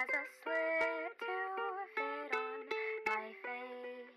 has a slit to fit on my face.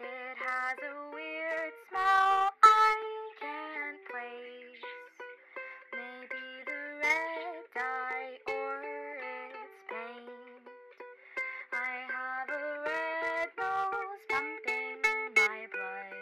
It has a weird smell I can't place. Maybe the red dye or its paint. I have a red nose pumping my blood.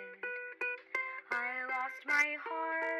I lost my heart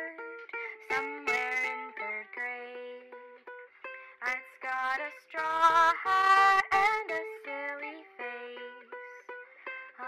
got a straw hat and a silly face. I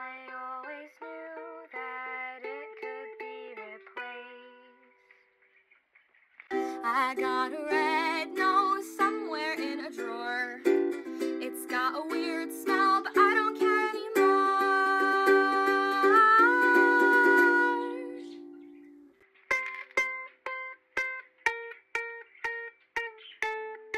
always knew that it could be replaced. I got a red